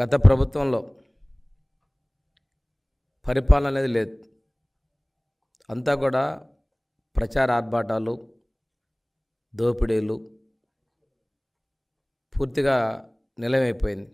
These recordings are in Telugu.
గత ప్రభుత్వంలో పరిపాలన అనేది లేదు. అంతా కూడా ప్రచార ఆర్భాటాలు దోపిడీలు పూర్తిగా నిలయమైపోయింది.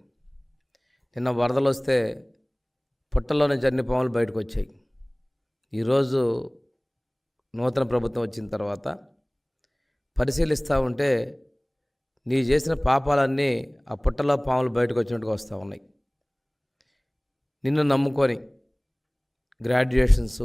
నిన్న వరదలు వస్తే పుట్టలోని జన్ని పాములు బయటకు వచ్చాయి. ఈరోజు నూతన ప్రభుత్వం వచ్చిన తర్వాత పరిశీలిస్తూ ఉంటే నీ చేసిన పాపాలన్నీ ఆ పుట్టలో పాములు బయటకు వచ్చినట్టుగా వస్తూ ఉన్నాయి. నిన్ను నమ్ముకొని గ్రాడ్యుయేషన్స్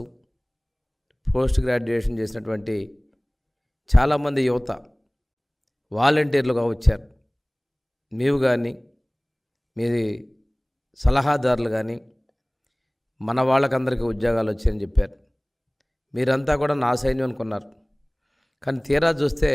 పోస్ట్ గ్రాడ్యుయేషన్ చేసినటువంటి చాలామంది యువత వాలంటీర్లుగా వచ్చారు. నీవు కానీ మీ సలహాదారులు కానీ మన వాళ్ళకందరికీ ఉద్యోగాలు వచ్చాయని చెప్పారు. మీరంతా కూడా నా సైన్యం అనుకున్నారు. కానీ తీరా చూస్తే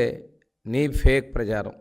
నీ ఫేక్ ప్రచారం.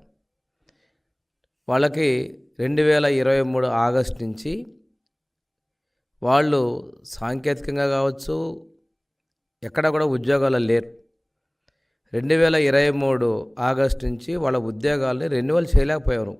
వాళ్ళకి రెండు వేల ఇరవై మూడు ఆగస్ట్ నుంచి వాళ్ళు సాంకేతికంగా కావచ్చు ఎక్కడ కూడా ఉద్యోగాలు లేరు. రెండు వేల ఇరవై మూడు ఆగస్ట్ నుంచి వాళ్ళ ఉద్యోగాల్ని రెన్యువల్ చేయలేకపోయారు.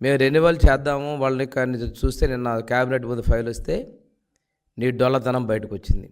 మేము రెన్యువల్ చేద్దాము వాళ్ళని కానీ చూస్తే నిన్న క్యాబినెట్ ముందు ఫైల్ వస్తే నీ డొల్లతనం బయటకు వచ్చింది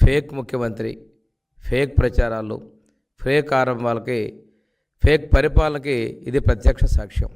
ఫేక్ ముఖ్యమంత్రి ఫేక్ ప్రచారాలు ఫేక్ ఆరంభాలకి ఫేక్ పరిపాలనకి ఇది ప్రత్యక్ష సాక్ష్యం.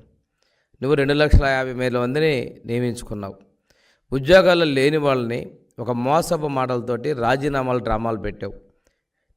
నువ్వు రెండు లక్షల యాభై వేల మందిని నియమించుకున్నావు. ఉద్యోగాలు లేని వాళ్ళని ఒక మోసపు మాటలతోటి రాజీనామాలు డ్రామాలు పెట్టావు.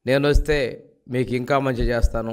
నేను వస్తే మీకు ఇంకా మంచి చేస్తాను.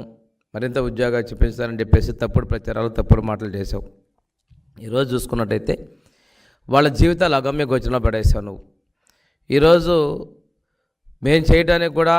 మరింత ఉద్యోగాలు చూపించాలని చెప్పేసి తప్పుడు ప్రచారాలు తప్పుడు మాటలు చేసావు ఈరోజు చూసుకున్నట్టయితే వాళ్ళ జీవితాలు అగమ్య గోచరంలో పడేసావు నువ్వు. ఈరోజు మేము చేయడానికి కూడా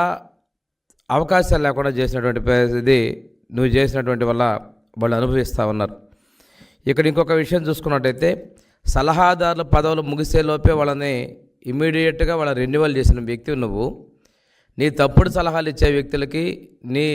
అవకాశాలు లేకుండా చేసినటువంటి ఇది నువ్వు చేసినటువంటి వల్ల వాళ్ళు అనుభవిస్తూ ఉన్నారు. ఇక్కడ ఇంకొక విషయం చూసుకున్నట్టయితే సలహాదారుల పదవులు ముగిసేలోపే వాళ్ళని ఇమీడియట్గా వాళ్ళ రెన్యువల్ చేసిన వ్యక్తి నువ్వు. నీ తప్పుడు సలహాలు ఇచ్చే వ్యక్తులకి నీ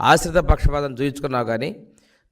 ఆశ్రిత పక్షపాతం చూయించుకున్నావు కానీ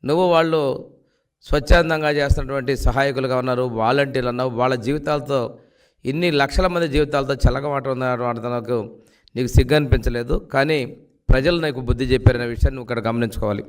నువ్వు వాళ్ళు స్వచ్ఛందంగా చేస్తున్నటువంటి సహాయకులుగా ఉన్నారు వాలంటీర్లు అన్నావు వాళ్ళ జీవితాలతో ఇన్ని లక్షల మంది జీవితాలతో చల్లగమాట నాకు నీకు సిగ్గు అనిపించలేదు. కానీ ప్రజలు నీకు బుద్ధి చెప్పారనే విషయాన్ని నువ్వు ఇక్కడ గమనించుకోవాలి.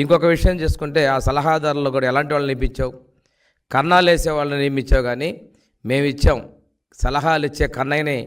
ఇంకొక విషయం చేసుకుంటే ఆ సలహాదారులు కూడా ఎలాంటి వాళ్ళని నియమించావు? కన్నాలు వేసే వాళ్ళని నియమించావు కానీ మేము ఇచ్చాం. సలహాలు ఇచ్చే కన్నయ్యనే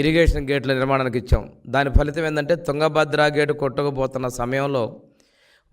ఇరిగేషన్ గేట్ల నిర్మాణానికి ఇచ్చాం. దాని ఫలితం ఏంటంటే తుంగభద్ర గేటు కొట్టుకుపోతున్న సమయంలో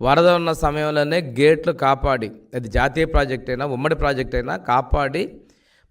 వరద ఉన్న సమయంలోనే గేట్లు కాపాడి అది జాతీయ ప్రాజెక్ట్ అయినా ఉమ్మడి ప్రాజెక్ట్ అయినా కాపాడి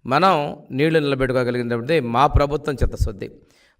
మనం నీళ్ళు నిలబెట్టుకోగలిగినటువంటి మా ప్రభుత్వం చిత్తశుద్ధి.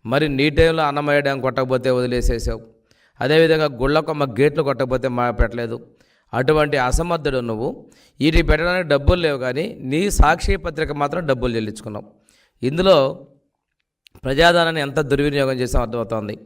మరి నీ టైంలో అన్నమయ్య డ్యాం కొట్టకపోతే వదిలేసేసావు. అదేవిధంగా గుళ్ళకొమ్మ గేట్లు కొట్టకపోతే మా పెట్టలేదు. అటువంటి అసమర్థుడు నువ్వు. వీటి పెట్టడానికి డబ్బులు లేవు కానీ నీ సాక్షి పత్రిక మాత్రం డబ్బులు చెల్లించుకున్నావు. ఇందులో ప్రజాధనాన్ని ఎంత దుర్వినియోగం చేసాం అర్థమవుతోంది.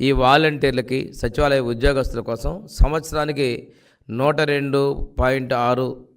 ఈ వాలంటీర్లకి సచివాలయ ఉద్యోగస్తుల కోసం సంవత్సరానికి నూట రెండు పాయింట్ ఆరు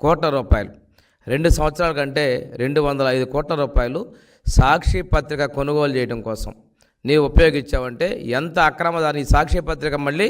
కోట్ల రూపాయలు. రెండు సంవత్సరాల కంటే రెండు వందల ఐదు కోట్ల రూపాయలు సాక్షి పత్రిక కొనుగోలు చేయడం కోసం. నీవు ఉపయోగించావంటే ఎంత అక్రమదాని సాక్షి పత్రిక మళ్ళీ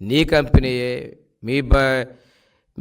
నీ కంపెనీయే. మీ బ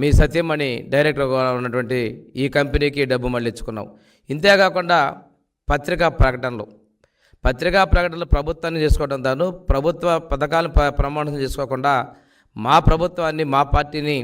మీ సత్యమణి డైరెక్టర్గా ఉన్నటువంటి ఈ కంపెనీకి డబ్బు మళ్ళీ ఇచ్చుకున్నావు. ఇంతేకాకుండా పత్రికా ప్రకటనలు. పత్రికా ప్రకటనలు ప్రభుత్వాన్ని చేసుకోవడం తాను. ప్రభుత్వ పథకాలను ప్ర ప్రమాణం చేసుకోకుండా మా ప్రభుత్వాన్ని మా పార్టీని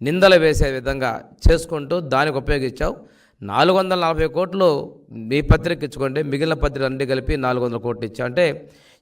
నిందలు వేసే విధంగా చేసుకుంటూ దానికి ఉపయోగించావు. నాలుగు వందల నలభై కోట్లు మీ పత్రిక ఇచ్చుకుంటే మిగిలిన పత్రిక అన్ని కలిపి నాలుగు వందల కోట్లు ఇచ్చా. అంటే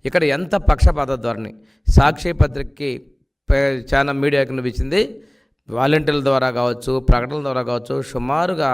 ఇక్కడ ఎంత పక్షపాత ధోరణి? సాక్షి పత్రికకి చాలా మీడియాకి నువ్వు ఇచ్చింది వాలంటీర్ల ద్వారా కావచ్చు ప్రకటనల ద్వారా కావచ్చు సుమారుగా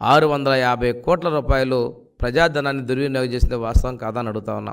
ఆరు వందల యాభై కోట్ల రూపాయలు ప్రజాధనాన్ని దుర్వినియోగం చేసింది వాస్తవం కాదని అడుగుతా ఉన్నా.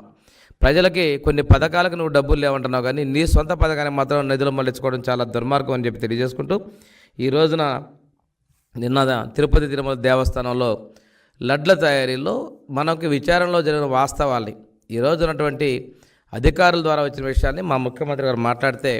ప్రజలకి కొన్ని పథకాలకు నువ్వు డబ్బులు లేవంటున్నావు కానీ నీ సొంత పథకానికి మాత్రం నిధులు మళ్ళించుకోవడం చాలా దుర్మార్గం అని చెప్పి తెలియజేసుకుంటూ ఈ రోజున నిన్న తిరుపతి తిరుమల దేవస్థానంలో లడ్ల తయారీలో మనకి విచారణలో జరిగిన వాస్తవాల్ని ఈరోజు ఉన్నటువంటి అధికారుల ద్వారా వచ్చిన విషయాన్ని మా ముఖ్యమంత్రి గారు మాట్లాడితే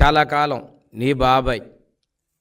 చాలా కాలం నీ బాబాయ్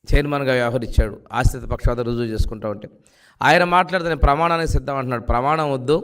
చైర్మన్గా వ్యవహరించాడు ఆశ్రిత పక్షవాత రుజువు చేసుకుంటూ ఉంటే. ఆయన మాట్లాడితే ప్రమాణానికి సిద్ధం అంటున్నాడు ప్రమాణం వద్దు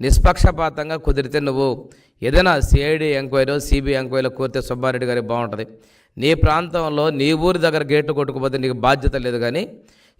నిష్పక్షపాతంగా కుదిరితే నువ్వు ఏదైనా సిఐడి ఎంక్వైరీ సిబిఐ ఎంక్వైరీలో కోరితే సుబ్బారెడ్డి గారికి బాగుంటుంది. నీ ప్రాంతంలో నీ ఊరి దగ్గర గేట్లు కొట్టుకుపోతే నీకు బాధ్యత లేదు కానీ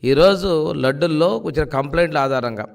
ఈరోజు లడ్డుల్లో వచ్చిన కంప్లైంట్ల ఆధారంగా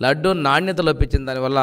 లడ్డు నాణ్యత లోపించింది దానివల్ల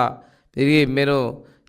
ఇది మీరు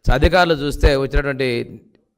అధికారులు చూస్తే వచ్చినటువంటి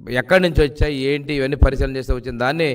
ఎక్కడి నుంచి వచ్చాయి ఏంటి ఇవన్నీ పరిశీలన చేస్తే వచ్చిన దాన్ని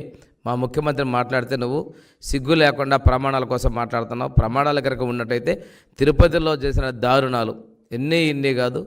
మా ముఖ్యమంత్రి మాట్లాడితే నువ్వు సిగ్గు లేకుండా ప్రమాణాల కోసం మాట్లాడుతున్నావు. ప్రమాణాల కనుక ఉన్నట్టయితే తిరుపతిలో చేసిన దారుణాలు. ఎన్ని ఇన్ని కాదు.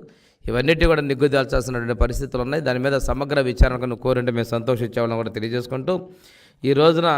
ఇవన్నిటి కూడా నిగ్గుదాల్చాల్సినటువంటి పరిస్థితులు ఉన్నాయి. దాని మీద సమగ్ర విచారణకు కోరింటే మేము సంతోషించామని కూడా తెలియజేసుకుంటూ ఈ రోజున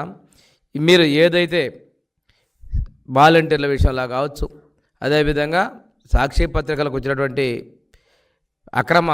మీరు ఏదైతే వాలంటీర్ల విషయంలో కావచ్చు అదేవిధంగా సాక్షి పత్రికలకు వచ్చినటువంటి అక్రమ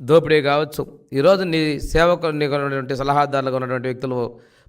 దోపిడీ కావచ్చు ఈరోజు నీ సేవకు నీకు ఉన్నటువంటి సలహాదారులుగా ఉన్నటువంటి వ్యక్తులు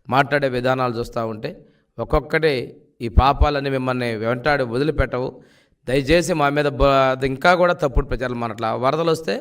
మాట్లాడే విధానాలు చూస్తూ ఉంటే ఒక్కొక్కటి ఈ పాపాలని మిమ్మల్ని వెంటాడి వదిలిపెట్టవు. దయచేసి మా మీద అది ఇంకా కూడా తప్పుడు ప్రచారం మనట్లా వరదలు వస్తే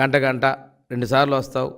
గంట గంట రెండుసార్లు వస్తావు.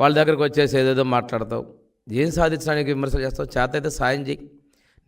వాళ్ళ దగ్గరికి వచ్చేసి ఏదేదో మాట్లాడతావు. ఏం సాధించడానికి విమర్శలు చేస్తావు? చేత అయితే సాయం చేయి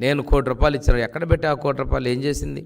నేను కోటి రూపాయలు ఇచ్చాను. ఎక్కడ పెట్టి ఆ కోటి రూపాయలు? ఏం చేసింది?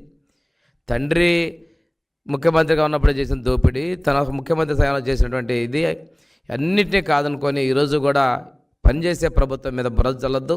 తండ్రి ముఖ్యమంత్రిగా ఉన్నప్పుడే చేసిన దోపిడీ తన ముఖ్యమంత్రి స్థానంలో చేసినటువంటి ఇది అన్నిటినీ కాదనుకొని ఈరోజు కూడా పనిచేసే ప్రభుత్వం మీద బురద చల్లద్దు.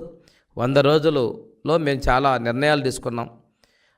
వంద రోజులలో మేము చాలా నిర్ణయాలు తీసుకున్నాం.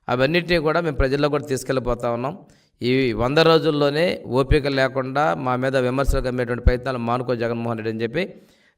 అవన్నిటినీ కూడా మేము ప్రజల్లో కూడా తీసుకెళ్ళిపోతా ఉన్నాం. ఈ వంద రోజుల్లోనే ఓపిక లేకుండా మా మీద విమర్శలు కమ్మేటువంటి ప్రయత్నాలు మానుకో జగన్మోహన్ రెడ్డి అని చెప్పి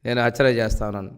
నేను హెచ్చరిక చేస్తా ఉన్నాను.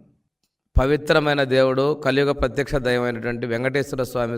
పవిత్రమైన దేవుడు కలియుగ ప్రత్యక్ష దైవమైనటువంటి వెంకటేశ్వర స్వామి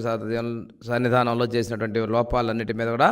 సన్నిధానంలో చేసినటువంటి లోపాలన్నిటి మీద కూడా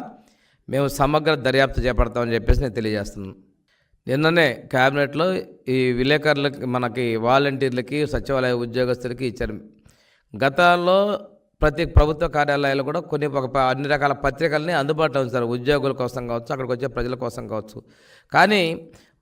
మేము సమగ్ర దర్యాప్తు చేపడతామని చెప్పేసి నేను తెలియజేస్తున్నాను. నిన్ననే క్యాబినెట్లో ఈ విలేకరులకి మనకి వాలంటీర్లకి సచివాలయ ఉద్యోగస్తులకి ఇచ్చారు. గతాల్లో ప్రతి ప్రభుత్వ కార్యాలయాలు కూడా కొన్ని ఒక అన్ని రకాల పత్రికల్ని అందుబాటులో ఉంచారు ఉద్యోగుల కోసం కావచ్చు అక్కడికి వచ్చే ప్రజల కోసం కావచ్చు. కానీ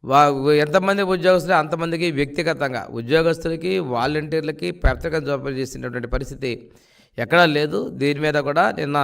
వా ఎంతమంది ఉద్యోగస్తులు అంతమందికి వ్యక్తిగతంగా ఉద్యోగస్తులకి వాలంటీర్లకి పత్రిక జోపడి చేసినటువంటి పరిస్థితి ఎక్కడా లేదు. దీని మీద కూడా నిన్న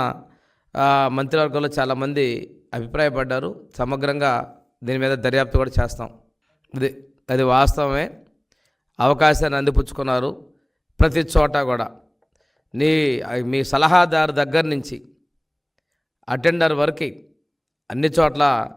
మంత్రివర్గంలో చాలామంది అభిప్రాయపడ్డారు. సమగ్రంగా దీని మీద దర్యాప్తు కూడా చేస్తాం. ఇది అది వాస్తవమే. అవకాశాన్ని అందిపుచ్చుకున్నారు ప్రతి చోట కూడా. నీ మీ సలహాదారు దగ్గర నుంచి అటెండర్ వరకు అన్ని చోట్ల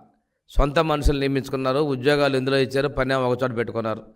సొంత మనుషులు నియమించుకున్నారు. ఉద్యోగాలు ఇందులో ఇచ్చారు. పని ఒక చోట పెట్టుకున్నారు.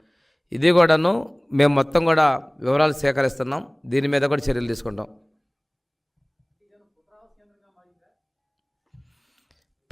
ఇది కూడాను మేము మొత్తం కూడా వివరాలు సేకరిస్తున్నాం. దీని మీద కూడా చర్యలు తీసుకుంటాం.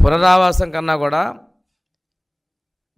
పునరావాసం కన్నా కూడా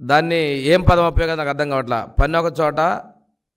దాన్ని ఏం పదం ఉపయోగం నాకు అర్థం కావట్లా? పని ఒక చోట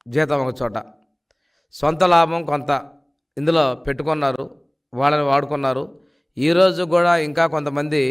జీతం ఒక చోట. సొంత లాభం కొంత. ఇందులో పెట్టుకున్నారు వాళ్ళని వాడుకున్నారు. ఈరోజు కూడా ఇంకా కొంతమంది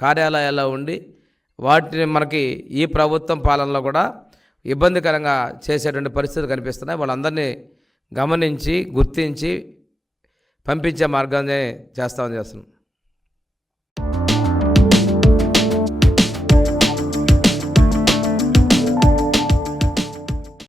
కార్యాలయాల్లో ఉండి వాటిని మనకి ఈ ప్రభుత్వం పాలనలో కూడా ఇబ్బందికరంగా చేసేటువంటి పరిస్థితులు కనిపిస్తున్నాయి. వాళ్ళందరినీ గమనించి గుర్తించి పంపించే మార్గాన్ని చేస్తామని చేస్తున్నాం.